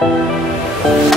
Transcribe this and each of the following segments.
Música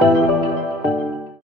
Música